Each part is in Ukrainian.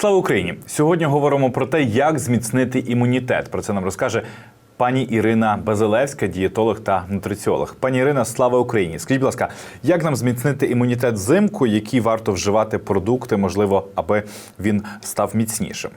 Слава Україні! Сьогодні говоримо про те, як зміцнити імунітет. Про це нам розкаже пані Ірина Базилевська, дієтолог та нутриціолог. Пані Ірина, слава Україні! Скажіть, будь ласка, як нам зміцнити імунітет взимку, які варто вживати продукти, можливо, аби він став міцнішим?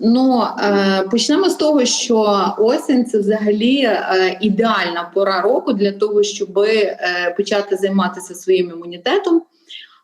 Ну е, почнемо з того, що осінь це взагалі е, ідеальна пора року для того, щоб е, почати займатися своїм імунітетом.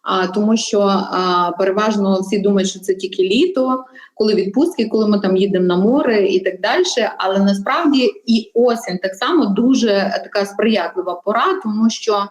А тому, що а, переважно всі думають, що це тільки літо, коли відпустки, коли ми там їдемо на море і так далі. Але насправді і осінь так само дуже така сприятлива пора, тому що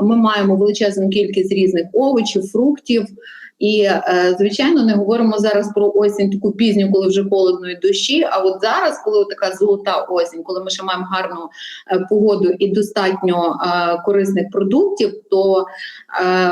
ми маємо величезну кількість різних овочів, фруктів. І, е, звичайно, не говоримо зараз про осінь таку пізню, коли вже холодно і дощі. А от зараз, коли така золота осінь, коли ми ще маємо гарну е, погоду і достатньо е, корисних продуктів, то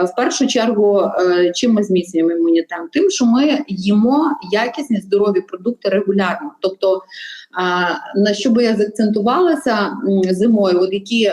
в першу чергу чим ми зміцнюємо імунітет? Тим, що ми їмо якісні здорові продукти регулярно. Тобто, на що би я заакцентувалася зимою, от які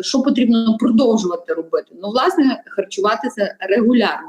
що потрібно продовжувати робити? Ну, власне, харчуватися регулярно.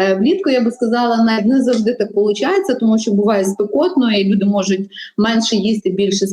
Е, Влітку я би сказала, навіть не завжди так виходить, тому що буває спекотно, і люди можуть менше їсти, більше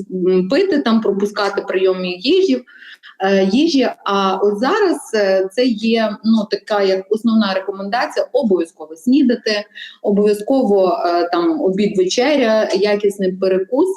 пити, там пропускати прийоми їжі. е, їжі. А от зараз е, це є ну така як основна рекомендація: обов'язково снідати, обов'язково там обід вечеря, якісний перекус.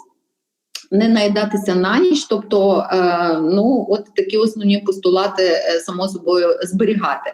Не наїдатися на ніч, тобто е, ну от такі основні постулати е, само собою зберігати.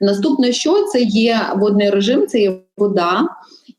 Наступне, що це є водний режим, це є вода,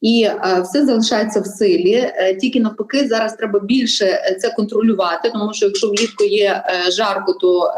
і е, все залишається в силі. Тільки навпаки, зараз треба більше це контролювати, тому що якщо влітку є жарко, то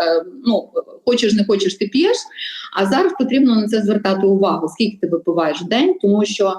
ну хочеш не хочеш, ти п'єш. А зараз потрібно на це звертати увагу, скільки ти випиваєш в день, тому що.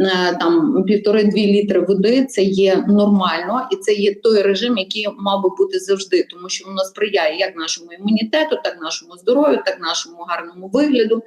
Е, Там півтори-дві літри води це є нормально, і це є той режим, який мав би бути завжди, тому що воно сприяє як нашому імунітету, так нашому здоров'ю, так нашому гарному вигляду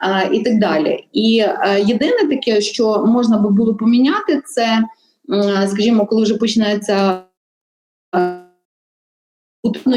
а, і так далі. І е, єдине таке, що можна би було поміняти, це, скажімо, коли вже починається е, в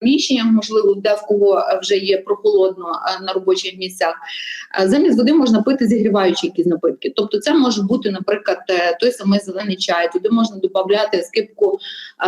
приміщеннях, можливо, де в кого вже є прохолодно е, на робочих місцях. е, Замість води можна пити зігріваючі якісь напитки. Тобто, це може бути, наприклад, е, той самий зелений чай, туди можна додати скипку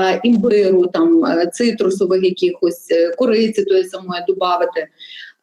е, імбиру, там е, цитрусових якихось е, кориці, тої самої додати.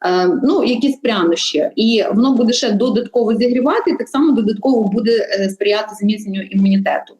Е, ну, якісь прянощі, і воно буде ще додатково зігрівати, і так само додатково буде е, сприяти зміцненню імунітету.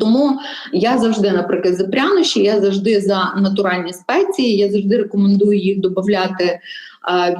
Тому я завжди, наприклад, за прянощі, я завжди за натуральні спеції, я завжди рекомендую їх додати е,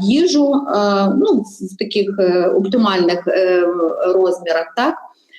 в їжу е, ну, в таких е, оптимальних розмірах, так?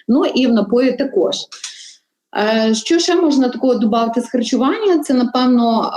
Ну і в напої також. Що ще можна такого додати з харчування? Це напевно,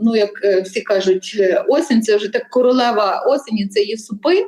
ну як всі кажуть, осінь це вже так королева осені, це є супи.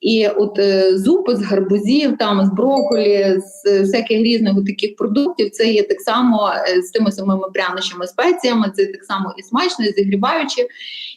І от е, зупи з гарбузів, там з брокколі, з всяких різних таких продуктів, це є так само е, з тими самими прянощами, спеціями, це так само і смачно, і зігріваюче,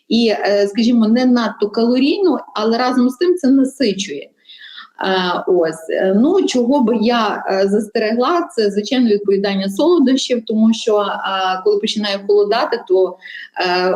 і, е, скажімо, не надто калорійно, але разом з тим це насичує. Е, ось Е, ну чого би я е, застерегла, це звичайно відповідання солодощів, тому що коли починає холодати, то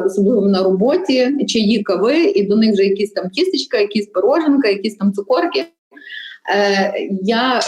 особливо на роботі чаї кави, і до них вже якісь там тістечка, якісь пироженка, якісь там цукорки. Я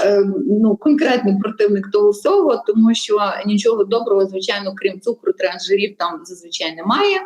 ну конкретний противник того всього, тому що нічого доброго, звичайно, крім цукру, трансжирів там зазвичай немає.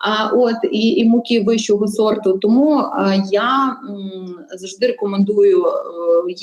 А от і, і муки вищого сорту. Тому е, я м, завжди рекомендую е,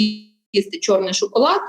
їсти чорний шоколад,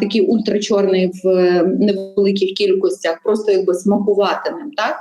такий ультрачорний в невеликих кількостях, просто якби смакувати ним, так?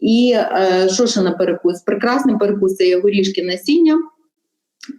І е, що ще на перекус? Прекрасний перекус це є горішки насіння.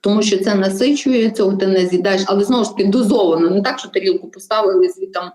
Тому що це насичує, цього ти не з'їдаєш, але знову ж таки дозовано, не так, що тарілку поставили звідтам, е,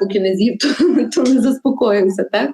поки не з'їв, то, то не заспокоївся. Так?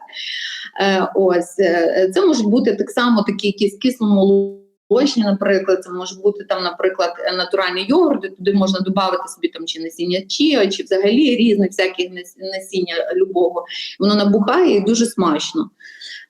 Е, ось е, це можуть бути так само такі якісь кисломолочні, наприклад, це може бути там, наприклад, е, натуральний йогурт, туди можна додати собі там чи насіння чія, чи взагалі різних всяких насіння любого. Воно набухає і дуже смачно.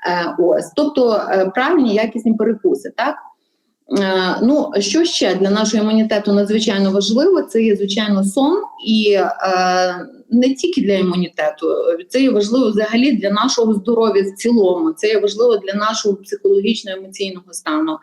Е, ось, тобто е, правильні якісні перекуси, так. Е, Ну, що ще для нашого імунітету надзвичайно важливо, це є звичайно сон і е, не тільки для імунітету, це є важливо взагалі для нашого здоров'я в цілому. Це є важливо для нашого психологічно емоційного стану.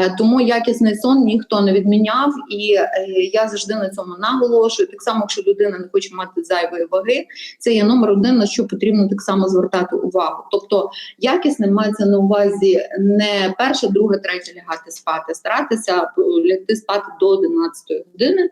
Е, Тому якісний сон ніхто не відміняв, і е, я завжди на цьому наголошую. Так само, якщо людина не хоче мати зайвої ваги, це є номер один, на що потрібно так само звертати увагу. Тобто якісним мається на увазі не перше, друге, третє лягати спати, старатися лягти спати до 11 години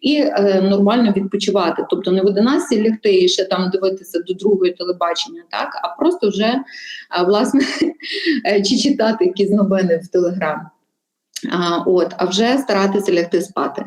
і е, нормально відпочивати. Тобто не в 11 лягти і ще там дивитися до другої телебачення, так а просто вже власне чи читати якісь новини в Телеграм. От, а вже старатися лягти спати.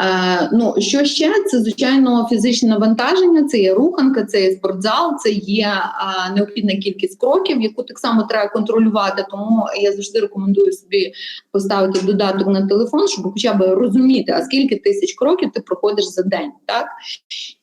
Е, ну, що ще? Це, звичайно, фізичне навантаження, це є руханка, це є спортзал, це є а, необхідна кількість кроків, яку так само треба контролювати. Тому я завжди рекомендую собі поставити додаток на телефон, щоб хоча б розуміти, а скільки тисяч кроків ти проходиш за день. Так?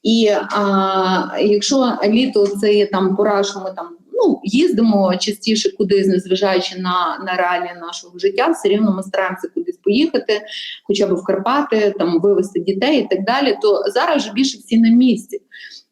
І а, якщо літо це є там пора, що ми там ну, їздимо частіше кудись, незважаючи на, на реалії нашого життя, все рівно ми стараємося кудись поїхати, хоча б в Карпати, там вивезти дітей і так далі. То зараз вже більше всі на місці.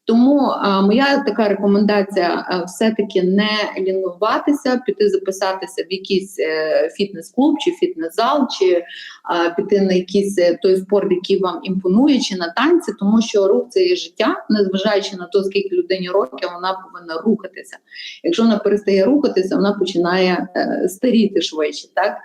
Тому а, моя така рекомендація все-таки не лінуватися, піти записатися в якийсь е, фітнес-клуб чи фітнес-зал, чи а, піти на якийсь е, той спорт, який вам імпонує, чи на танці, тому що рух це є життя, незважаючи на те, скільки людині років, вона повинна рухатися. Якщо вона перестає рухатися, вона починає е, старіти швидше. Так?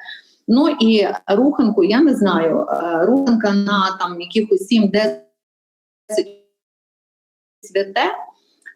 Ну і руханку, я не знаю, е, руханка на там якихось 7-10 святе.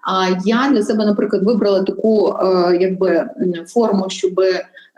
А я для себе, наприклад, вибрала таку е, якби форму, щоб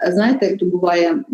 знаєте, як то буває.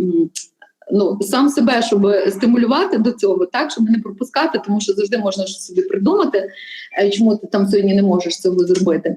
Ну, сам себе, щоб стимулювати до цього, так, щоб не пропускати, тому що завжди можна щось собі придумати, е, чому ти там сьогодні не можеш цього зробити.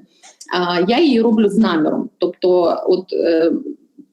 А я її роблю з наміром. Тобто, от е,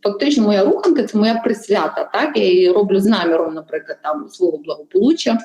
фактично, моя руханка це моя присвята. Так, я її роблю з наміром, наприклад, там свого благополуччя,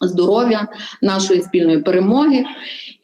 здоров'я, нашої спільної перемоги.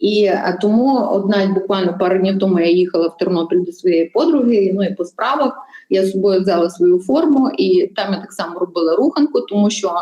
І тому, навіть буквально пару днів тому я їхала в Тернопіль до своєї подруги. Ну і по справах я з собою взяла свою форму, і там я так само робила руханку, тому що.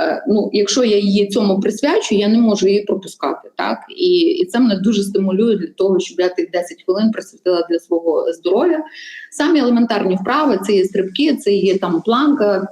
е, Ну, якщо я її цьому присвячу, я не можу її пропускати. Так і, і це мене дуже стимулює для того, щоб я тих 10 хвилин присвятила для свого здоров'я. Самі елементарні вправи це є стрибки, це є там планка,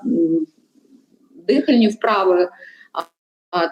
дихальні вправи,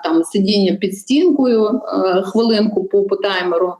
там сидіння під стінкою е, хвилинку по, по таймеру.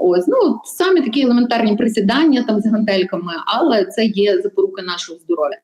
Ось ну самі такі елементарні присідання там з гантельками, але це є запорука нашого здоров'я.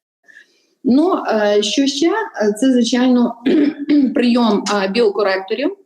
Ну е, що ще? Е, Це звичайно прийом біокоректорів.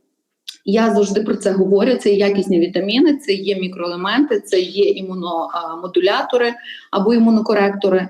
Я завжди про це говорю. Це якісні вітаміни, це є мікроелементи, це є імуномодулятори або імунокоректори.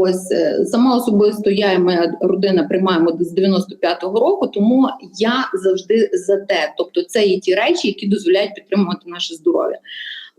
Ось е, сама особисто я і моя родина приймаємо з 95-го року, тому я завжди за те. Тобто, це є ті речі, які дозволяють підтримувати наше здоров'я.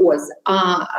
Ось а,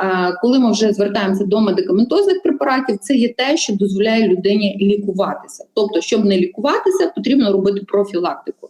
а коли ми вже звертаємося до медикаментозних препаратів, це є те, що дозволяє людині лікуватися. Тобто, щоб не лікуватися, потрібно робити профілактику.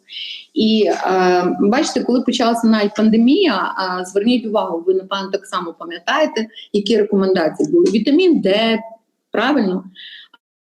І е, бачите, коли почалася навіть пандемія, е, зверніть увагу, ви напевно так само пам'ятаєте, які рекомендації були: вітамін Д, правильно.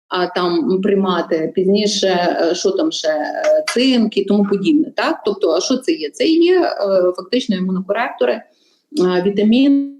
А там приймати пізніше, е, що там ще цинки, цинк і тому подібне. Так, тобто, а що це є? Це є е, фактично імунокоректори, е, вітамін.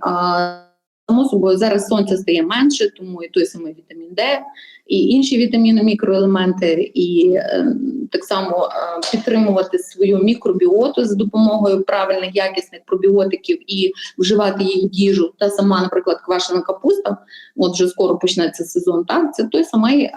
А, Само собою зараз сонця стає менше, тому і той самий вітамін Д, і інші вітаміни, мікроелементи, і е, так само е, підтримувати свою мікробіоту за допомогою правильних якісних пробіотиків і вживати їх в їжу. Та сама, наприклад, квашена капуста, от вже скоро почнеться сезон. Так, це той самий е,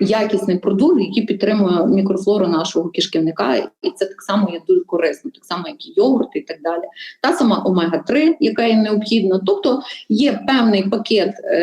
якісний продукт, який підтримує мікрофлору нашого кишківника, і це так само є дуже корисно, так само, як і йогурт і так далі. Та сама омега 3 яка є необхідна. Тобто є певний пакет. Е,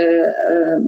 е,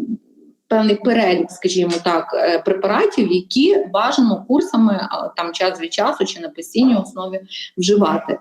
Певний перелік, скажімо так, е, препаратів, які бажано курсами там час від часу чи на постійній основі вживати.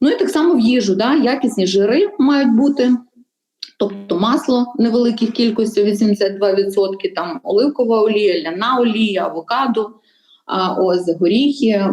Ну і так само в їжу, да, якісні жири мають бути, тобто масло невеликих кількостях 82%, там оливкова олія, ляна олія, авокадо, ось горіхи,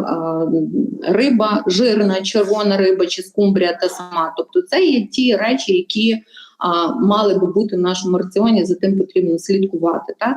риба, жирна, червона риба чи скумбрія та сама. Тобто це є ті речі, які а, мали би бути в нашому раціоні, за тим потрібно слідкувати. Так?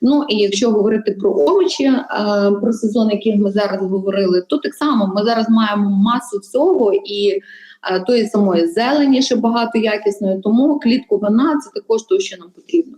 Ну і якщо говорити про овочі, е, про сезон, який ми зараз говорили, то так само ми зараз маємо масу всього і е, тої самої зелені ще багато якісної, тому клітковина це також те, що нам потрібно.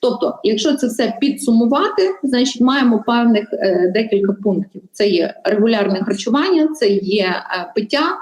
Тобто, якщо це все підсумувати, значить маємо певних е, декілька пунктів: це є регулярне харчування, це є е, пиття,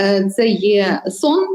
е, це є сон,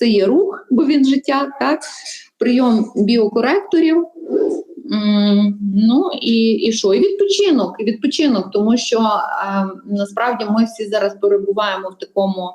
це є рух, бо він життя, так, прийом біокоректорів. Ну і, і що? І відпочинок, і відпочинок, тому що е, насправді ми всі зараз перебуваємо в такому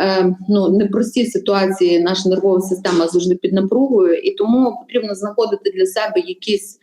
е, ну, непростій ситуації. Наша нервова система завжди під напругою, і тому потрібно знаходити для себе якісь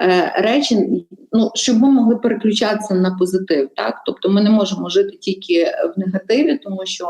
е, речі, ну, щоб ми могли переключатися на позитив. Так? Тобто ми не можемо жити тільки в негативі, тому що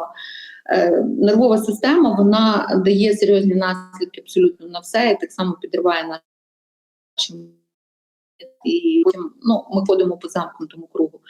нервова система вона дає серйозні наслідки абсолютно на все, і так само підриває наші і потім ну, ми ходимо по замкнутому кругу.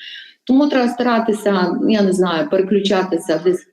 Тому треба старатися, я не знаю, переключатися десь.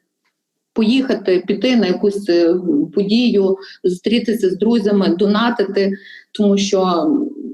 Поїхати, піти на якусь е, подію, зустрітися з друзями, донатити, тому що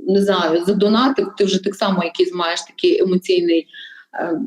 не знаю, задонатив, ти вже так само якийсь маєш такий емоційний, е,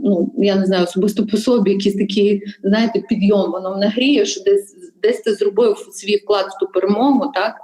ну я не знаю, особисто по собі, якийсь такий, знаєте, підйом. Воно мене гріє, що десь десь ти зробив свій вклад в ту перемогу, так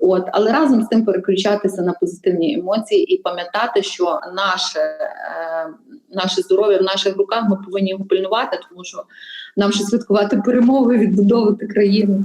От, але разом з тим переключатися на позитивні емоції і пам'ятати, що наше, е, наше здоров'я в наших руках ми повинні його пильнувати, тому що нам ще святкувати перемогу і відбудовувати країну.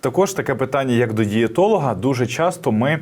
Також таке питання, як до дієтолога, дуже часто ми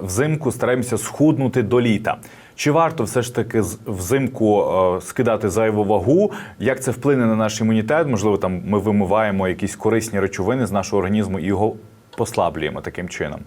взимку стараємося схуднути до літа. Чи варто все ж таки взимку е, скидати зайву вагу? Як це вплине на наш імунітет? Можливо, там ми вимиваємо якісь корисні речовини з нашого організму і його послаблюємо таким чином.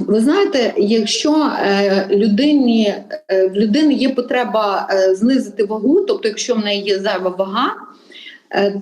Ви знаєте, якщо е, людині е, в людини є потреба знизити вагу, тобто, якщо в неї є зайва вага,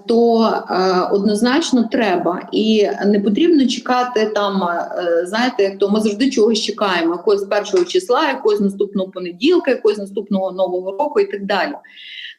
то е, однозначно треба і не потрібно чекати там. е, знаєте, як то ми завжди чогось чекаємо, якогось першого числа, якогось наступного понеділка, якогось наступного нового року і так далі.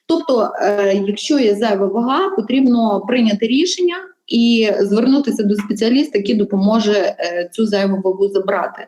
Тобто, е, якщо є зайва вага, потрібно прийняти рішення і звернутися до спеціаліста, який допоможе е, цю зайву вагу забрати.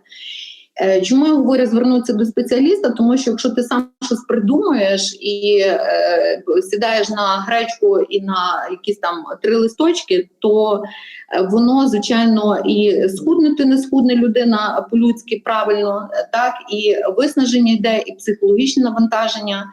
Е, Чому я говорю звернутися до спеціаліста? Тому що якщо ти сам щось придумуєш і е, сідаєш на гречку і на якісь там три листочки, то е, воно звичайно і схуднути не схудне людина по-людськи правильно, е, так і виснаження йде, і психологічне навантаження.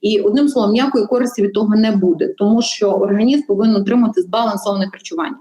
І одним словом, ніякої користі від того не буде, тому що організм повинен отримати збалансоване харчування.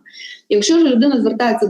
Якщо ж людина звертається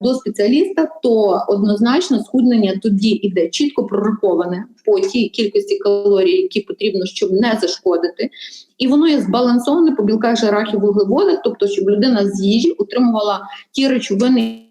до спеціаліста, то однозначно схуднення тоді йде чітко прораховане по тій кількості калорій, які потрібно, щоб не зашкодити, і воно є збалансоване по білках, жирах і вуглеводах, тобто, щоб людина з їжі отримувала ті речовини.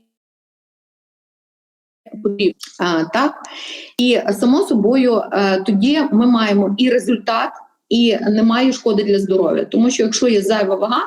Так і само собою е, тоді ми маємо і результат, і немає шкоди для здоров'я. Тому що якщо є зайва вага,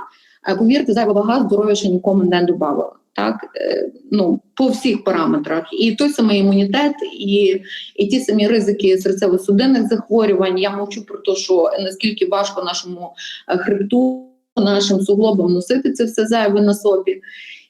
повірте, зайва вага здоров'я ще нікому не додавала. Так, Е, ну по всіх параметрах, і той самий імунітет, і, і ті самі ризики серцево-судинних захворювань. Я мовчу про те, що наскільки важко нашому е, хребту, нашим суглобам носити це все зайве на собі.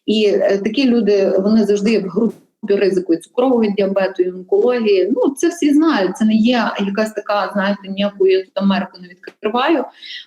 І е, такі люди вони завжди в групі ризику і цукрового діабету, і онкології. Ну це всі знають. Це не є якась така, знаєте, ніяку я тут Америку не відкриваю.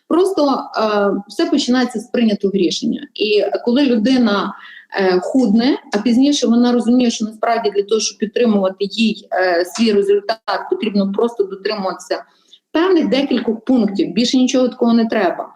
Просто е, все починається з прийнятого рішення. І коли людина е, худне, а пізніше вона розуміє, що насправді для того, щоб підтримувати їй е, свій результат, потрібно просто дотримуватися певних декількох пунктів. Більше нічого такого не треба.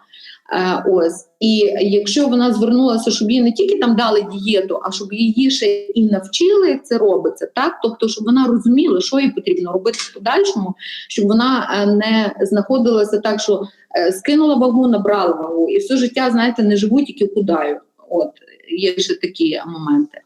Е, ось і якщо вона звернулася, щоб їй не тільки там дали дієту, а щоб її ще і навчили, як це робиться, так тобто, щоб вона розуміла, що їй потрібно робити в подальшому, щоб вона е, не знаходилася так, що е, скинула вагу, набрала вагу, і все життя, знаєте, не живуть, тільки худаю. От є ще такі моменти.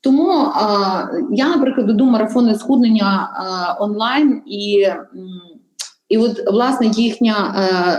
Тому а, я, наприклад, веду марафони схуднення а, онлайн і. м, і от власне їхня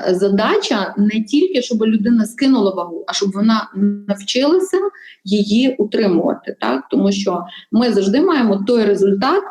е, задача не тільки щоб людина скинула вагу, а щоб вона навчилася її утримувати, так тому що ми завжди маємо той результат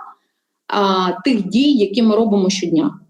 а, тих дій, які ми робимо щодня.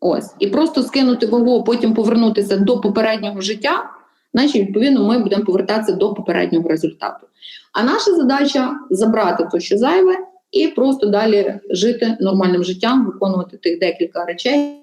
Ось і просто скинути вагу, а потім повернутися до попереднього життя. значить, відповідно, ми будемо повертатися до попереднього результату. А наша задача забрати те, що зайве, і просто далі жити нормальним життям, виконувати тих декілька речей.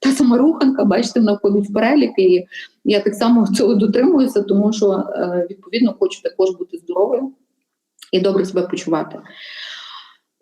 Та сама руханка, бачите, вона входить в перелік, і я так само цього дотримуюся, тому що е, відповідно хочу також бути здоровою і добре себе почувати.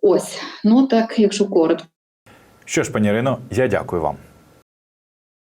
Ось, ну так, якщо коротко. Що ж, пані Ірино, я дякую вам.